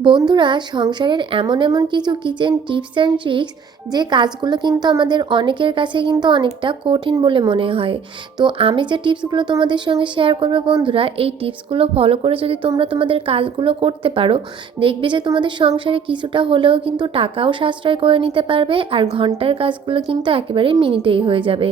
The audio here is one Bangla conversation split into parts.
বন্ধুরা, সংসারের এমন এমন কিছু কিচেন টিপস অ্যান্ড ট্রিক্স যে কাজগুলো কিন্তু আমাদের অনেকের কাছে কিন্তু অনেকটা কঠিন বলে মনে হয়। তো আমি যে টিপসগুলো তোমাদের সঙ্গে শেয়ার করব বন্ধুরা, এই টিপসগুলো ফলো করে যদি তোমরা তোমাদের কাজগুলো করতে পারো, দেখবে যে তোমাদের সংসারে কিছুটা হলেও কিন্তু টাকাও সাশ্রয় করে নিতে পারবে আর ঘণ্টার কাজগুলো কিন্তু একেবারে মিনিটেই হয়ে যাবে।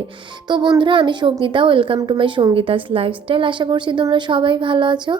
তো বন্ধুরা, আমি Sangeeta welcome to my Sangeeta's lifestyle আশা করছি তোমরা সবাই ভালো আছো।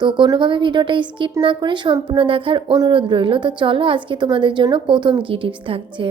তো কোনোভাবে ভিডিওটা স্কিপ না করে সম্পূর্ণ দেখার অনুরোধ রইল। তো চলো আজকে তোমাদের জন্য প্রথম কী টিপস থাকছে।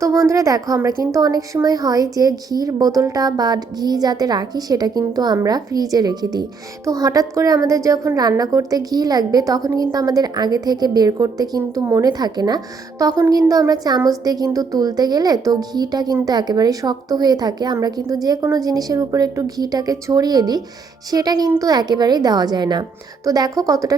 তো বন্ধুরা দেখো, আমরা কিন্তু অনেক সময় হয় যে ঘির বোতলটা বা ঘি যাতে রাখি, সেটা কিন্তু আমরা ফ্রিজে রেখে দিই। তো হঠাৎ করে আমাদের যখন রান্না করতে ঘি লাগবে, তখন কিন্তু আমাদের আগে থেকে বের করতে কিন্তু মনে থাকে না। তখন কিন্তু আমরা চামচ দিয়ে কিন্তু তুলতে গেলে তো ঘিটা কিন্তু একেবারে শক্ত হয়ে থাকে। আমরা কিন্তু যে কোনো জিনিসের উপরে একটু ঘিটাকে ছড়িয়ে দিই, সেটা কিন্তু একেবারেই দেওয়া যায় না। তো দেখো কতটা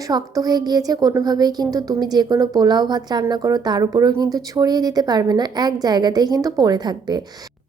শক্ত হয়ে গিয়েছে, কোনোভাবেই কিন্তু তুমি যে কোনো পোলাও ভাত রান্না করো, তার উপরেও কিন্তু ছড়িয়ে দিতে পারবে না, এক জায়গাতেই কিন্তু পড়ে থাকবে।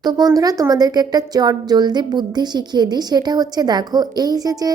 তো বন্ধুরা, তোমাদেরকে একটা চট জলদি বুদ্ধি শিখিয়ে দিই, সেটা হচ্ছে দেখো, এই যে যে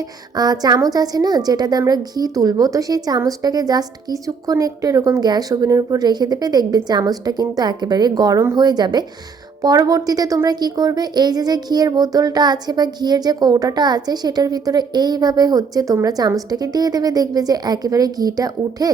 চামচ আছে না, যেটাতে আমরা ঘি তুলবো, তো সেই চামচটাকে জাস্ট কিছুক্ষণ একটু এরকম গ্যাস ওভেনের উপর রেখে দেবে, দেখবে চামচটা কিন্তু একেবারে গরম হয়ে যাবে। পরবর্তীতে তোমরা কি করবে? এই যে যে ঘিয়ের বোতলটা আছে বা ঘিয়ের যে কৌটাটা আছে, সেটার ভিতরে এইভাবে হচ্ছে তোমরা চামচটাকে দিয়ে দেবে। দেখবে যে একেবারে ঘিটা উঠে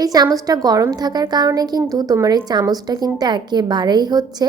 এই চামচটা গরম থাকার কারণে কিন্তু তোমার এই চামচটা কিন্তু একেবারেই হচ্ছে,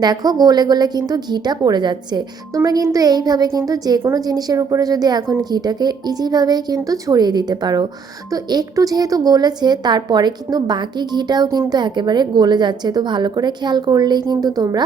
দেখো গোলে গোলে কিন্তু ঘিটা পড়ে যাচ্ছে। তোমরা কিন্তু এইভাবে কিন্তু যে কোনো জিনিসের উপরে যদি এখন ঘিটাকে ইজিভাবেই কিন্তু ছড়িয়ে দিতে পারো। তো একটু যেহেতু গলেছে, তারপরে কিন্তু বাকি ঘিটাও কিন্তু একেবারে গলে যাচ্ছে। তো ভালো করে খেয়াল করলেই কিন্তু তোমরা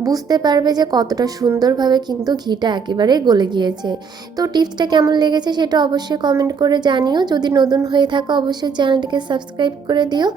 বুঝতে পারবে যে কতটা সুন্দরভাবে কিন্তু ঘিটা একেবারেই গলে গিয়েছে। তো টিপসটা কেমন লেগেছে সেটা অবশ্যই কমেন্ট করে জানিও। যদি নতুন হয়ে থাকো, অবশ্যই চ্যানেলটিকে সাবস্ক্রাইব করে দিও।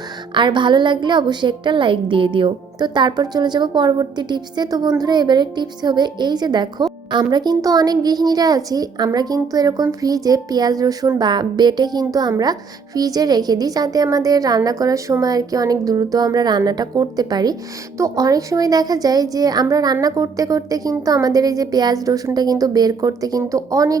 আর ভালো লাগলে অবশ্যই একটা লাইক দিয়ে দিও। তো তারপর চলে যাব পরবর্তী টিপসে তো বন্ধুরা এবারে টিপস হবে এই যে দেখো আমরা কিন্তু অনেক গৃহিণীরা আছি, আমরা কিন্তু এরকম ফ্রিজে পেঁয়াজ, রসুন বা বেটে কিন্তু আমরা ফ্রিজে রেখে দিই যাতে আমাদের রান্না করার সময় আর কি অনেক দ্রুত আমরা রান্নাটা করতে পারি। তো অনেক সময় দেখা যায় যে আমরা রান্না করতে করতে কিন্তু আমাদের এই যে পেঁয়াজ, রসুনটা কিন্তু বের করতে কিন্তু অনেক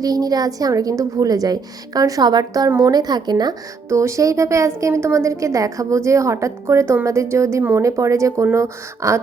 গৃহিণীরা আছে, আমরা কিন্তু ভুলে যাই। কারণ সবার তো আর মনে থাকে না। তো সেইভাবে আজকে আমি তোমাদেরকে দেখাবো যে হঠাৎ করে তোমাদের যদি মনে পড়ে যে কোনো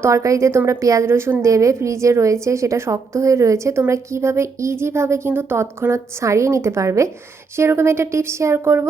তরকারিতে তোমরা পেঁয়াজ, রসুন দেবে ফ্রিজে রয়েছে, সেটা শক্ত হয়ে রয়েছে তোমরা কীভাবে ইজিভাবে কিন্তু তৎক্ষণাৎ সারিয়ে নিতে পারবে, সেরকম একটা টিপস শেয়ার করব।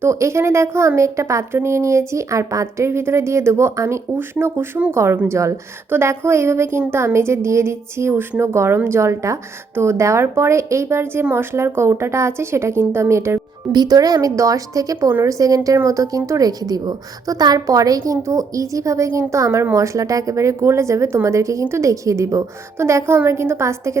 তো এখানে দেখো আমি একটা পাত্র নিয়ে নিয়েছি, আর পাত্রের ভিতরে দিয়ে দেবো আমি উষ্ণ কুসুম গরম জল। তো দেখো এইভাবে কিন্তু আমি যে দিয়ে দিচ্ছি উষ্ণ গরম জলটা, তো দেওয়ার পরে এইবার যে মশলার কৌটাটা আছে সেটা কিন্তু আমি এটার ভিতরে আমি 10 থেকে পনেরো সেকেন্ডের মতো কিন্তু রেখে দিব। তো তারপরেই কিন্তু ইজিভাবে কিন্তু আমার মশলাটা একেবারে গলে যাবে, তোমাদেরকে কিন্তু দেখিয়ে দিব। তো দেখো আমার কিন্তু পাঁচ থেকে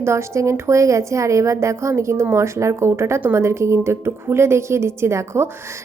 দশ সেকেন্ড হয়ে গেছে আর এবার দেখো আমি কিন্তু মশলার কৌটাটা তোমাদেরকে কিন্তু একটু খুলে দেখিয়ে দিচ্ছি, দেখো।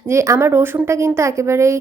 যে আমার রসুনটা কিন্তু একেবারেই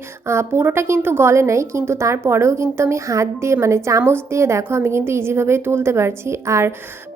পুরোটা কিন্তু গলে নাই, কিন্তু তারপরেও কিন্তু আমি হাত দিয়ে মানে চামচ দিয়ে দেখো আমি কিন্তু ইজিভাবেই তুলতে পারছি। আর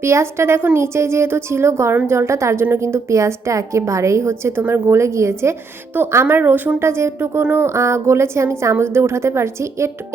পেঁয়াজটা দেখো নিচে যেহেতু ছিল গরম জলটা, তার জন্য কিন্তু পেঁয়াজটা একেবারেই হচ্ছে তোমার গলে গিয়েছে। তো আমার রসুনটা যেটুকুনো গলেছে আমি চামচ দিয়ে উঠাতে পারছি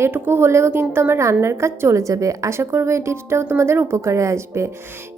এটুকু হলেও কিন্তু আমার রান্নার কাজ চলে যাবে। আশা করব এই টিপসটাও তোমাদের উপকারে আসবে।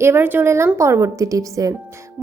এবার চলে এলাম পরবর্তী টিপসে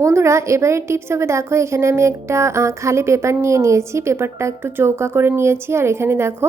বন্ধুরা এবারে টিপস হবে, দেখো, এখানে আমি একটা খালি পেপার নিয়ে নিয়েছি। পেপারটা একটু চৌকা করে নিয়েছি, আর এখানে দেখো,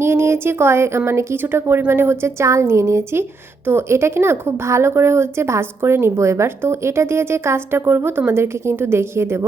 নিয়ে নিয়েছি কয়েক মানে কিছুটা পরিমাণে হচ্ছে চাল নিয়ে নিয়েছি। তো এটাকে না খুব ভালো করে হচ্ছে ভাজ করে নিব এবার। তো এটা দিয়ে যে কাজটা করব, তোমাদেরকে কিন্তু দেখিয়ে দেব।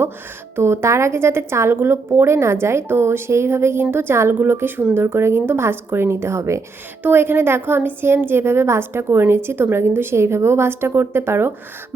তো তার আগে যাতে চালগুলো পড়ে না যায়, তো সেইভাবে কিন্তু চালগুলোকে সুন্দর করে কিন্তু ভাজ করে নিতে হবে। তো এখানে দেখো, আমি সেম যেভাবে ভাজটা করে নিচ্ছি, তোমরা কিন্তু সেইভাবেও ভাজটা করতে পারো।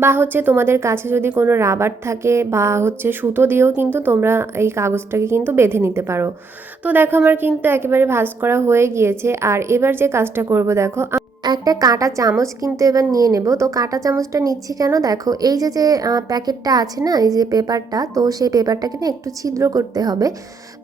বা হচ্ছে তোমাদের কাছে যদি কোনো রাবার থাকে বা হচ্ছে সুতো দিয়েও কিন্তু তোমরা এই কাগজটাকে কিন্তু বেঁধে নিতে পারো। তো দেখো আমার কিন্তু একেবারে ভাজ করা হয়ে গিয়েছে। আর এবার যে কাজটা করব দেখো একটা কাঁটা চামচ কিন্তু এবার নিয়ে নেব। তো কাঁটা চামচটা নিচ্ছি কেন? দেখো, এই যে যে প্যাকেটটা আছে না, এই যে, পেপারটা, তো সেই পেপারটাকে না একটু ছিদ্র করতে হবে।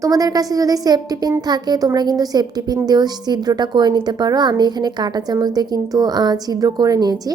তোমাদের কাছে যদি সেফটি পিন থাকে, তোমরা কিন্তু সেফটি পিন দিয়েও ছিদ্রটা করে নিতে পারো। আমি এখানে কাঁটা চামচ দিয়ে কিন্তু ছিদ্র করে নিয়েছি।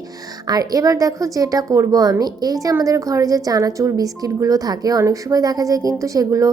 আর এবার দেখো যেটা করব আমি। এই যে আমাদের ঘরে যে চানাচুর, বিস্কিটগুলো থাকে, অনেক সময় দেখা যায় কিন্তু সেগুলো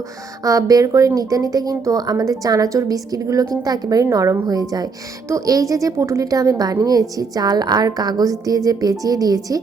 বের করে নিতে নিতে কিন্তু আমাদের চানাচুর, বিস্কিটগুলো কিন্তু একেবারেই নরম হয়ে যায়। তো এই যে যে পুটুলিটা আমি বানিয়েছি, চাল আর কাগজ দিয়ে যে পেঁচিয়ে দিয়েছি,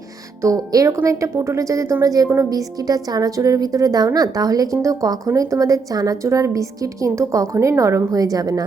তো এরকম একটা পুটুলে যদি তোমরা যে কোনো বিস্কিট আর চানাচুরের ভিতরে দাও না, তাহলে কিন্তু কখনোই তোমাদের চানাচুর আর বিস্কিট কিন্তু কখনোই নরম হয়ে যাবে না।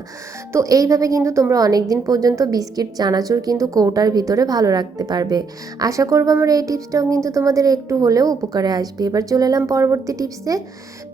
তো এইভাবে কিন্তু তোমরা অনেক দিন পর্যন্ত বিস্কিট, চানাচুর কিন্তু কৌটার ভিতরে ভালো রাখতে পারবে। আশা করব আমার এই টিপসটাও কিন্তু তোমাদের একটু হলেও উপকারে আসবে। এবার চলে এলাম পরবর্তী টিপসে।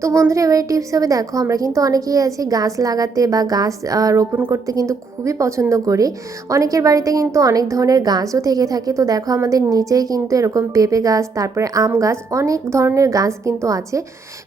তো বন্ধুরা, এবারে টিপস হবে, দেখো আমরা কিন্তু অনেকেই আছি গাছ লাগাতে বা গাছ রোপণ করতে কিন্তু খুবই পছন্দ করি। অনেকের বাড়িতে কিন্তু অনেক ধরনের গাছও থেকে থাকে। তো দেখো আমাদের নিচেই কিন্তু এরকম পেঁপে গাছ, তারপরে আম গাছ, অনেক ধরনের গাছ কিন্তু আছে।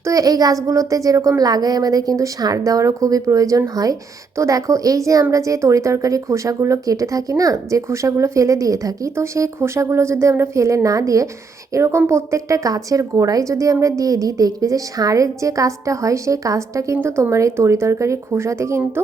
তো এই গাছগুলোতে যেরকম লাগাই আমাদের কিন্তু সার দেওয়ারও খুবই প্রয়োজন হয়। তো দেখো, এই যে আমরা যে তরিতরকারি খোসাগুলো কেটে থাকি না, যে খোসাগুলো ফেলে দিয়ে থাকি, তো সেই খোসাগুলো যদি আমরা ফেলে না দিয়ে, এরকম প্রত্যেকটা গাছের গোড়ায় যদি আমরা দিয়ে দিই, দেখবে যে সারের যে কাজটা হয়, সেই কাজটা কিন্তু তোমার এই তরিতরকারি খোসাতে কিন্তু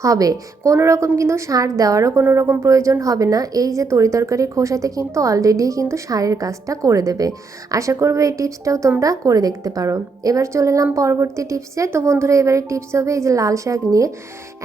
হবে। কোনো রকম কিন্তু সার দেওয়ারও কোনো রকম প্রয়োজন হবে না। এই যে তরিতরকারি খোসাতে কিন্তু অলরেডি কিন্তু সারের কাজটা করে দেবে। আশা করব এই টিপসটাও তোমরা করে দেখতে পারো। এবার চলে এলাম পরবর্তী টিপসে। তো বন্ধুরা, এবারে টিপস হবে এই যে লাল শাক নিয়ে।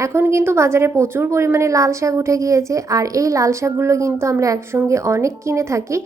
এখন কিন্তু বাজারে প্রচুর পরিমাণে লাল শাক উঠে গিয়েছে। আর এই লাল শাকগুলো কিন্তু আমরা একসঙ্গে অনেক কিনে থাকি।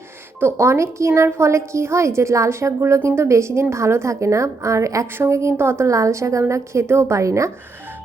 তো অনেক কেনার ফলে কি হয় যে লাল শাকগুলো কিন্তু বেশি দিন ভালো থাকে না। আর একসঙ্গে কিন্তু অত লাল শাক আমরা খেতেও পারি না।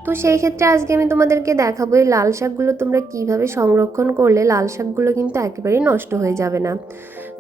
তো সেই ক্ষেত্রে আজকে আমি তোমাদেরকে দেখাবো এই লাল শাকগুলো তোমরা কীভাবে সংরক্ষণ করলে লাল শাকগুলো কিন্তু একেবারেই নষ্ট হয়ে যাবে না।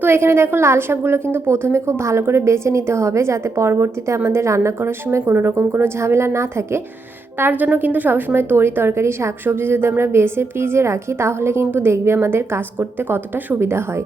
তো এখানে দেখো লাল শাকগুলো কিন্তু প্রথমে খুব ভালো করে বেছে নিতে হবে যাতে পরবর্তীতে আমাদের রান্না করার সময় কোনো রকম কোনো ঝামেলা না থাকে। তার জন্য কিন্তু সবসময় তরি তরকারি, শাকসবজি যদি আমরা বেছে ফ্রিজে রাখি তাহলে কিন্তু দেখবে আমাদের কাজ করতে কতটা সুবিধা হয়।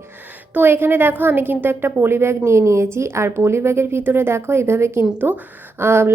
তো এখানে দেখো আমি কিন্তু একটা পলি ব্যাগ নিয়ে নিয়েছি। আর পলি ব্যাগের ভিতরে দেখো এইভাবে কিন্তু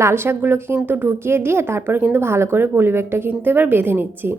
লাল শাকগুলোকে কিন্তু ঢুকিয়ে দিয়ে তারপরে কিন্তু ভালো করে পলি ব্যাগটা কিন্তু এবার বেঁধে নিচ্ছি।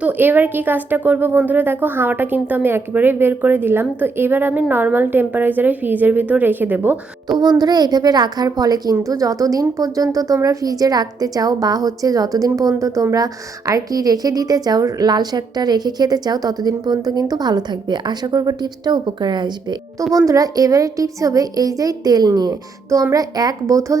তো এবার কি কাজটা করব বন্ধুরা? দেখো, হাওয়াটা কিন্তু আমি একেবারেই বের করে দিলাম। তো এবার আমি নর্মাল টেম্পারেচারে ফ্রিজের ভিতর রেখে দেবো। তো বন্ধুরা, এইভাবে রাখার ফলে কিন্তু যতদিন পর্যন্ত তোমরা ফ্রিজে রাখতে চাও বা হচ্ছে যতদিন পর্যন্ত তোমরা আর কি রেখে দিতে চাও, লাল শাকটা রেখে খেতে চাও, ততদিন পর্যন্ত কিন্তু ভালো থাকবে। আশা করব টিপসটা উপকারে আসবে। তো বন্ধুরা, এবারে টিপস হবে এই যে তেল নিয়ে। তো আমরা এক বোতল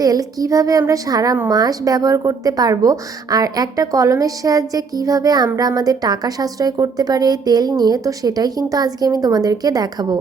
তেল কীভাবে আমরা সারা মাস ব্যবহার করতে পারব? আর একটা কলমের সাহায্যে কীভাবে আমরা আমাদের টাকা সাশ্রয় করতে পারি এই তেল নিয়ে, তো সেটাই কিন্তু আজকে আমি তোমাদেরকে দেখাবো।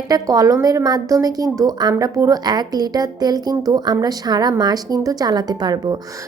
একটা কলমের মাধ্যমে কিন্তু আমরা পুরো এক লিটার তেল কিন্তু আমরা সারা মাস কিন্তু চালাতে পারব।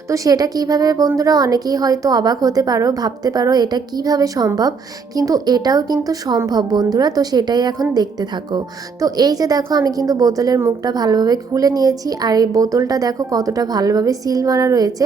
তো সেটা কীভাবে বন্ধুরা, অনেকেই হয়তো অবাক হতে পারো, ভাবতে পারো এটা কীভাবে সম্ভব, কিন্তু এটাও কিন্তু সম্ভব বন্ধুরা, তো সেটাই এখন দেখতে থাকো। তো এই যে দেখো, আমি কিন্তু বোতলের মুখটা ভালোভাবে খুলে নিয়েছি, আর এই বোতলটা দেখো কতটা ভালোভাবে সিল মারা রয়েছে।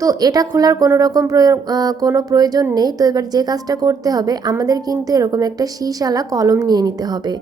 তো এটা খোলার কোনো রকম কোনো প্রয়োজন নেই, তো এবার যে কাজটা করতে হবে, আমাদের কিন্তু এরকম একটা শীষালা কলম নিয়ে নিতে হবে।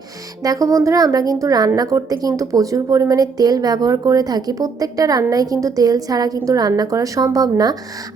দেখো বন্ধুরা, আমরা কিন্তু রান্না করতে কিন্তু প্রচুর পরিমাণে তেল ব্যবহার করে থাকি। প্রত্যেকটা রান্নায় কিন্তু তেল ছাড়া কিন্তু রান্না করা সম্ভব না।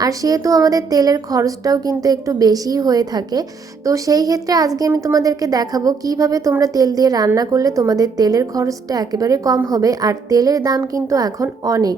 আর সেহেতু আমাদের তেলের খরচটাও কিন্তু একটু বেশিই হয়ে থাকে। তো সেই ক্ষেত্রে আজকে আমি তোমাদেরকে দেখাবো কীভাবে তোমরা তেল দিয়ে রান্না করলে তোমাদের তেলের খরচটা একেবারে কম হবে আর তেলের দাম কিন্তু এখন অনেক।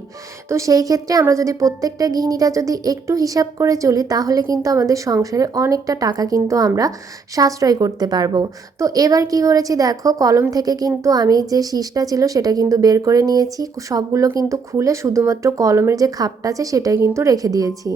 তো সেই ক্ষেত্রে আমরা যদি প্রত্যেকটা গৃহিণীরা যদি একটু হিসাব করে চলি, তাহলে কিন্তু আমাদের সংসারে অনেকটা টাকা কিন্তু আমরা সাশ্রয় করতে পারব। তো এবার কি করেছি দেখো, কলম থেকে কিন্তু আমি যে শীষটা ছিল সেটা কিন্তু বের করে নিয়েছি। সবগুলো কিন্তু খুলে শুধুমাত্র কলমের যে খাপটা আছে সেটাই কিন্তু রেখে দিয়েছি।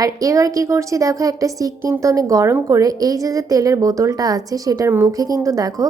আর এবার কি করছি দেখো, একটা সিক কিন্তু আমি গরম করে এই যে যে তেলের বোতলটা আছে সেটার মুখে কিন্তু দেখো,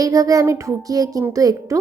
এইভাবে আমি ঢুকিয়ে কিন্তু একটু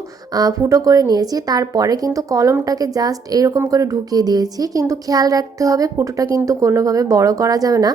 ফুটো করে নিয়েছি। তারপরে কিন্তু কলমটাকে জাস্ট এরকম করে ঢুকিয়ে দিয়েছি। কিন্তু খেয়াল রাখতে হবে, ফুটোটা কিন্তু কোনোভাবে বড় করা যাবে না।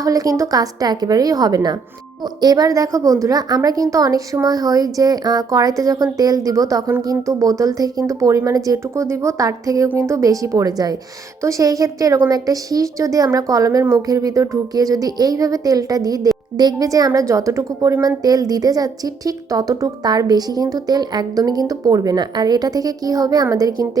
তাহলে কিন্তু কাজটা একেবারেই হবে না। তো এবার দেখো বন্ধুরা, আমরা কিন্তু অনেক সময় হয় যে কড়াইতে যখন তেল দিব, তখন কিন্তু বোতল থেকে কিন্তু পরিমাণে যেটুকু দিব, তার থেকেও কিন্তু বেশি পড়ে যায়। তো সেই ক্ষেত্রে এরকম একটা শীষ যদি আমরা কলমের মুখের ভিতর ঢুকিয়ে যদি এইভাবে তেলটা দিই দেখবে যে আমরা যতটুকু পরিমাণ তেল দিতে যাচ্ছি ঠিক ততটুক তার বেশি কিন্তু তেল একদমই কিন্তু পড়বে না। আর এটা থেকে কি হবে? আমাদের কিন্তু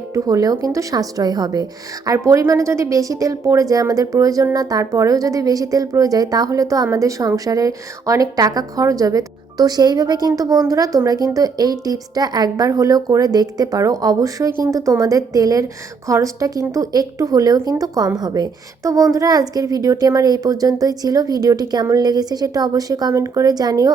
একটু হলেও কিন্তু সাশ্রয় হবে। আর পরিমাণে যদি বেশি তেল পড়ে যায় আমাদের প্রয়োজন না, তারপরেও যদি বেশি তেল পড়ে যায়, তাহলে তো আমাদের সংসারে অনেক টাকা খরচ হবে। তো সেইভাবে কিন্তু বন্ধুরা, তোমরা কিন্তু এই টিপসটা একবার হলেও করে দেখতে পারো। অবশ্যই কিন্তু তোমাদের তেলের খরচটা কিন্তু একটু হলেও কিন্তু কম হবে। তো বন্ধুরা, আজকের ভিডিওটি আমার এই পর্যন্তই ছিল। ভিডিওটি কেমন লেগেছে সেটা অবশ্যই কমেন্ট করে জানিও।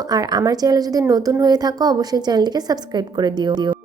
আর আমার চ্যানেলে যদি নতুন হয়ে থাকো, অবশ্যই চ্যানেলটিকে সাবস্ক্রাইব করে দিও।